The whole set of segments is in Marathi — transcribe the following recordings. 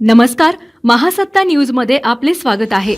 नमस्कार महासत्ता न्यूजमध्ये आपले स्वागत आहे.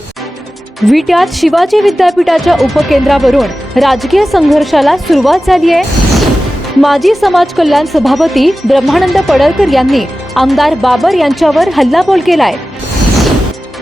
विट्यात शिवाजी विद्यापीठाच्या उपकेंद्रावरून राजकीय संघर्षाला सुरुवात झाली आहे. माजी समाज कल्याण सभापती ब्रह्मानंद पडळकर यांनी आमदार बाबर यांच्यावर हल्लाबोल केलाय.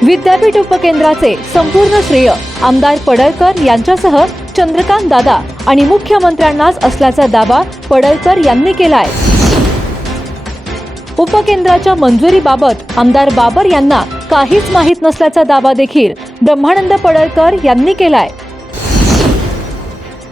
विद्यापीठ उपकेंद्राचे संपूर्ण श्रेय आमदार पडळकर यांच्यासह चंद्रकांत दादा आणि मुख्यमंत्र्यांनाच असल्याचा दावा पडळकर यांनी केलाय. उपकेंद्राच्या मंजुरीबाबत आमदार बाबर यांना काहीच माहीत नसल्याचा दावा देखील ब्रह्मानंद पडळकर यांनी केलाय.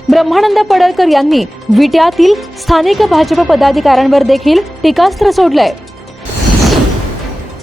ब्रह्मानंद पडळकर यांनी विट्यातील स्थानिक भाजप पदाधिकाऱ्यांवर देखील टीकास्त्र सोडलंय.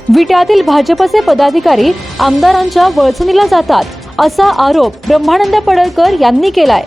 विट्यातील भाजपचे पदाधिकारी आमदारांच्या वळचणीला जातात असा आरोप ब्रह्मानंद पडळकर यांनी केलाय.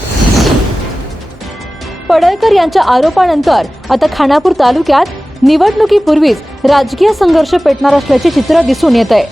पडळकर यांच्या आरोपानंतर आता खानापूर तालुक्यात निवडणुकीपूर्वीच राजकीय संघर्ष पेटणार असल्याचे चित्र दिसून येत आहे.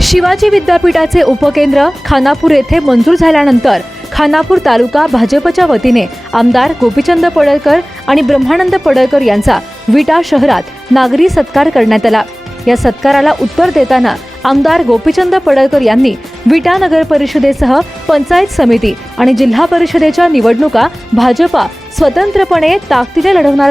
शिवाजी विद्यापीठाचे उपकेंद्र खानापूर येथे मंजूर झाल्यानंतर खानापूर तालुका भाजपच्या वतीने आमदार गोपीचंद पडळकर आणि ब्रह्मानंद पडळकर यांचा विटा शहरात नागरी सत्कार करण्यात आला. या सत्काराला उत्तर देताना आमदार गोपीचंद पडळकर यांनी विटा नगर परिषदेसह पंचायत समिती आणि जिल्हा परिषदेच्या निवडणुका भाजपा स्वतंत्रपणे ताकदीने लढवणार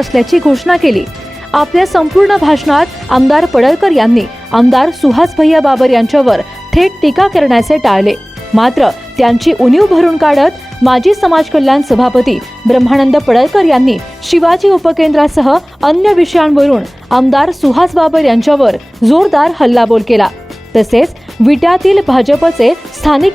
असल्याची घोषणा केली. आपल्या संपूर्ण भाषणात आमदार पडळकर यांनी आमदार सुहास भैया बाबर यांच्यावर थेट टीका करण्याचे टाळले. मात्र त्यांची उणीव भरून काढत माजी समाज कल्याण सभापती ब्रह्मानंद पडळकर यांनी शिवाजी उपकेंद्रासह अन्य विषयांवरून आमदार सुहास बाबर यांच्यावर जोरदार हल्लाबोल केला. तसेच विट्यातील भाजपचे स्थानिक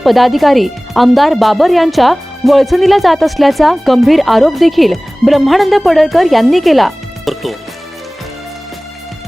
पदाधिकारी आमदार बाबर यांच्या वळचणीला जात असल्याचा गंभीर आरोप देखील ब्रह्मानंद पडळकर यांनी केला.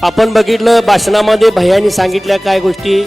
आपण बघितलं भाषणामध्ये भैयानी सांगितल्या काय गोष्टी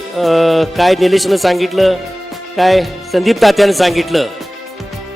काय निलेशनं सांगितलं काय संदीप तात्यानं सांगितलं.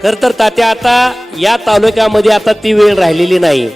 खरं तर तात्या आता या तालुक्यामध्ये आता ती वेळ राहिलेली नाही.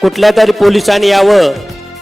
कुठल्या तरी पोलिसांनी यावं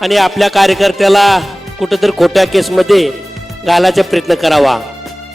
आणि आपल्या कार्यकर्त्याला कुठंतरी खोट्या केसमध्ये घालायचा प्रयत्न करावा.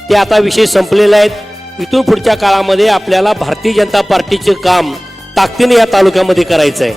ते आता विषय संपलेले आहेत. इथून पुढच्या काळामध्ये आपल्याला भारतीय जनता पार्टीचे काम ताकदीने या तालुक्यामध्ये करायचं आहे.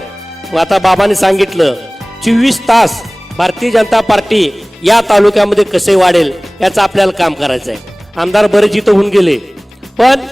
मग आता बाबांनी सांगितलं चोवीस तास भारतीय जनता पार्टी या तालुक्यामध्ये कसे वाढेल याचं आपल्याला काम करायचं आहे आमदार बरेच इथं होऊन गेले. पण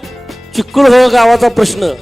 चिक्कुल हो गावाचा प्रश्न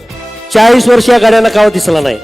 चाळीस वर्ष या गाड्यांना गावात हो दिसला नाही?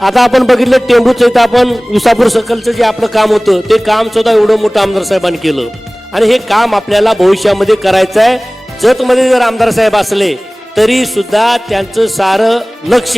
आता आपण बघितलं टेंबूचं इथं आपण विसापूर सकलचं जे आपलं काम होतं ते काम सुद्धा एवढं मोठं आमदार साहेबांनी केलं. आणि हे काम आपल्याला भविष्यामध्ये करायचं आहे. जतमध्ये जर आमदार साहेब असले तरी सुद्धा त्यांचं सारं लक्ष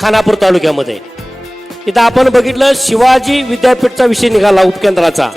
खानापूर तालुक्यामध्ये. इथं आपण बघितलं शिवाजी विद्यापीठचा विषय निघाला उपकेंद्राचा.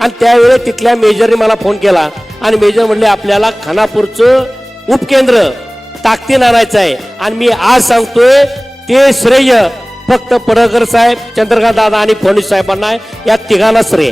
आणि त्यावेळी तिथल्या मेजरने मला फोन केला. आणि मेजर म्हणले आपल्याला खानापूरचं उपकेंद्र ताकदीन आणायचं आहे. आणि मी आज सांगतोय ते श्रेय फक्त पडळकर साहेब चंद्रकांत दादा आणि फडणवीस साहेबांना आहे. या तिघांना श्रेय.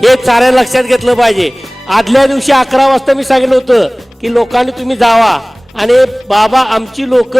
हे चाऱ्या लक्षात घेतलं पाहिजे. आदल्या दिवशी अकरा वाजता मी सांगितलं होतं की लोकांनी तुम्ही जावा. आणि बाबा आमची लोक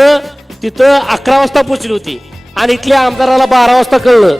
तिथं अकरा वाजता पोचली होती. आणि इथल्या आमदाराला बारा वाजता कळलं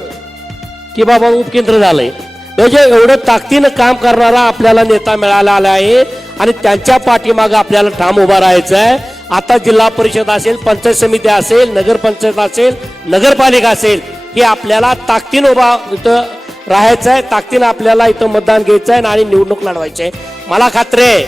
की बाबा उपकेंद्र झालंय. म्हणजे एवढं ताकदीनं काम करणारा आपल्याला नेता मिळाला आला आहे आणि त्यांच्या पाठीमागं आपल्याला ठाम उभा राहायचं आहे. आता जिल्हा परिषद असेल पंचायत समिती असेल नगरपंचायत असेल नगरपालिका असेल हे आपल्याला ताकदीनं उभा इथं राहायचं आहे ताकदीनं आपल्याला इथं मतदान घ्यायचं आहे आणि निवडणूक लढवायची आहे. मला खात्री आहे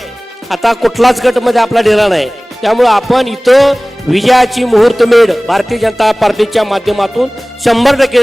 आता कुठलाच गटमध्ये आपला डेरा नाही. त्यामुळे आपण इथं विजयाची मुहूर्तमेढ भारतीय जनता पार्टीच्या माध्यमातून शंभर टक्के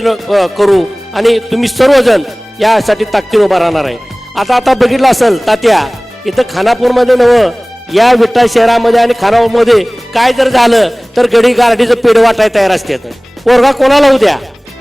करू आणि तुम्ही सर्वजण यासाठी ताकदीनं उभा राहणार आहे. आता आता बघितलं असेल तात्या इथं खानापूरमध्ये नवं या विठ्ठल शहरामध्ये आणि खानापूरमध्ये काय जर झालं तर गडी गारडीचं पेढ वाटायला तयार असते. पोरगा कोणाला होऊ द्या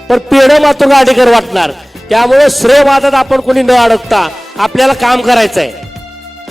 पण पेढ मात्र गाडीकर वाटणार. त्यामुळे श्रेयवादात आपण कोणी न अडकता आपल्याला काम करायचं आहे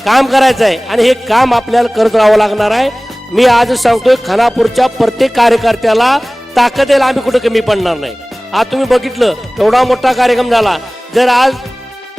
काम करायचं आहे आणि हे काम आपल्याला करत राहावं लागणार आहे. मी आज सांगतोय खानापूरच्या प्रत्येक कार्यकर्त्याला ताकद येईल आम्ही कुठे कमी पडणार नाही. आज तुम्ही बघितलं एवढा मोठा कार्यक्रम झाला. जर आज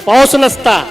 पाऊस नसता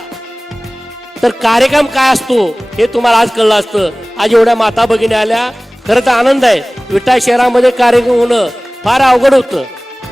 तर कार्यक्रम काय असतो हे तुम्हाला आज कळलं असतं. आज एवढ्या माता भगिनी आल्या खरंच आनंद आहे. विटा शहरामध्ये कार्यक्रम होणं फार अवघड होतं.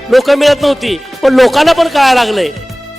लोक मिळत नव्हती पण लोकांना पण कळायला लागलंय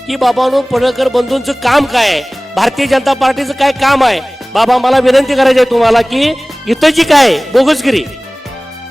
की बाबांनो पडळकर बंधूंचं काम काय आहे? भारतीय जनता पार्टीचं काय काम आहे? बाबा मला विनंती करायची आहे तुम्हाला की इथं जी काय बोगसगिरी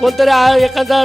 कोणतरी एखादा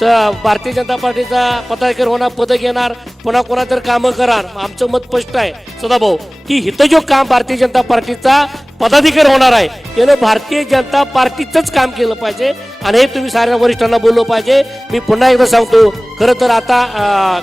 भारतीय जनता पार्टीचा पदाधिकारी होणार पदं घेणार पुन्हा कोणा तर कामं करणार आमचं मत स्पष्ट आहे. सदाभाऊ की हिथं जो काम भारतीय जनता पार्टीचा पदाधिकारी होणार आहे. त्यानं भारतीय जनता पार्टीचंच काम केलं पाहिजे आणि हे तुम्ही साऱ्या वरिष्ठांना बोललं पाहिजे. मी पुन्हा एकदा सांगतो खरं तर आता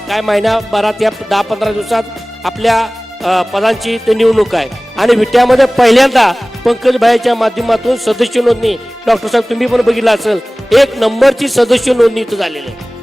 काय महिन्याभरात या दहा पंधरा दिवसात आपल्या पदांची ते निवडणूक आहे. आणि विट्यामध्ये पहिल्यांदा पंकज भाईच्या माध्यमातून सदस्य नोंदणी. डॉक्टर साहेब तुम्ही पण बघितलं असेल एक नंबरची सदस्य नोंदणी इथं झालेलं आहे.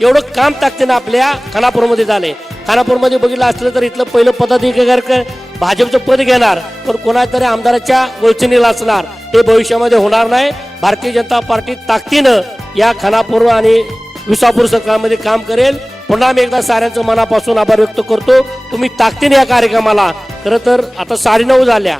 एवढं काम ताकदीनं आपल्या खानापूरमध्ये झालंय. खानापूरमध्ये बघितलं असलं तर इथलं पहिलं पदाधिकारी भाजपचं पद घेणार पण कोणातरी आमदाराच्या वळचणीला असणार. हे भविष्यामध्ये होणार नाही. भारतीय जनता पार्टी ताकदीनं या खानापूर आणि विसापूर सरकारमध्ये काम करेल. पुन्हा मी एकदा साऱ्यांचं मनापासून आभार व्यक्त करतो. तुम्ही ताकदीने या कार्यक्रमाला खरं तर आता साडेनऊ झाल्या.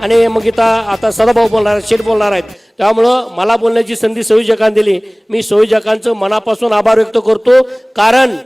आणि मग इथं आता सदाभाऊ बोलणार आहेत शेठ बोलणार आहेत. त्यामुळं मला बोलण्याची संधी संयोजकांनी दिली. मी संयोजकांचं मनापासून आभार व्यक्त करतो. कारण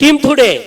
टीम थोडे आहे.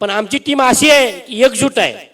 पण आमची टीम अशी आहे की एकजूट आहे.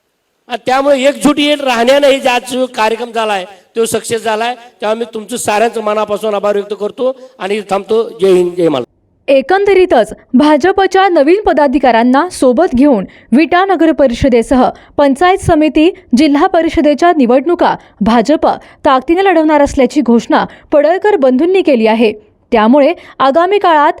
आणि त्यामुळे एकजूट येत राहण्यानं हे आज कार्यक्रम झाला आहे तो सक्सेस झाला आहे त्यामुळे मी तुमचं साऱ्यांचं मनापासून आभार व्यक्त करतो. आणि थांबतो. जय हिंद जय मला एकंदरीतच भाजपच्या नवीन पदाधिकाऱ्यांना सोबत घेऊन विटा नगर परिषदेसह पंचायत समिती जिल्हा परिषदेच्या निवडणुका भाजप ताकदीने लढवणार असल्याची घोषणा पडळकर बंधूंनी केली आहे. त्यामुळे आगामी काळात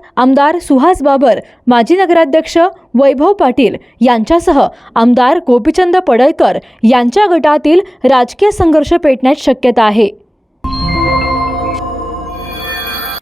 आमदार सुहास बाबर माजी नगराध्यक्ष वैभव पाटील यांच्यासह आमदार गोपीचंद पडळकर यांच्या गटातील राजकीय संघर्ष पेटण्याची शक्यता आहे.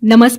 नमस्कार.